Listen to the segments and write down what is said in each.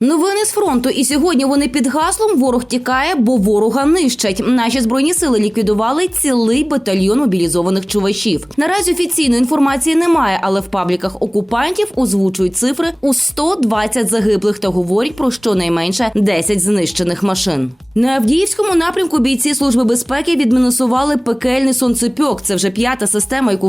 Новини з фронту, і сьогодні вони під гаслом Ворог тікає, бо ворога нищать. Наші збройні сили ліквідували цілий батальйон мобілізованих чувашів. Наразі офіційної інформації немає, але в пабліках окупантів озвучують цифри у 120 загиблих та говорять про щонайменше 10 знищених машин. На Авдіївському напрямку бійці служби безпеки відмінусували пекельний сонцепьок. Це вже п'ята система, яку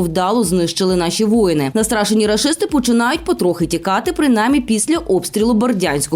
вдало знищили наші воїни. Настрашені рашисти починають потрохи тікати, принаймні після обстрілу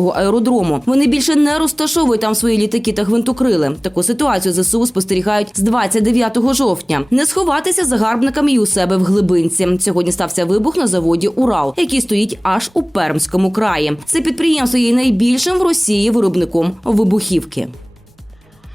Бердянського аеродрому. Вони більше не розташовують там свої літаки та гвинтокрили. Таку ситуацію ЗСУ спостерігають з 29 жовтня. Не сховатися загарбникам і у себе в глибинці. Сьогодні стався вибух на заводі Урал, який стоїть аж у Пермському краї. Це підприємство є найбільшим в Росії виробником вибухівки.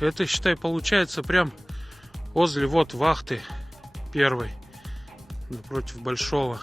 Это, считай, получается прям возле вот вахты первой, напротив большого.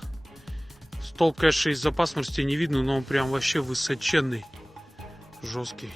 Столб, конечно, из-за пасмурости не видно, но он прям вообще высоченный, жесткий.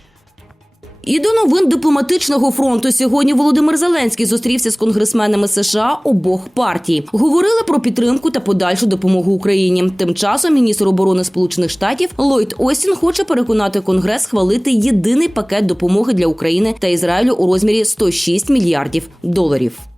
І до новин дипломатичного фронту сьогодні Володимир Зеленський зустрівся з конгресменами США обох партій. Говорили про підтримку та подальшу допомогу Україні. Тим часом міністр оборони Сполучених Штатів Ллойд Остін хоче переконати Конгрес схвалити єдиний пакет допомоги для України та Ізраїлю у розмірі 106 мільярдів доларів.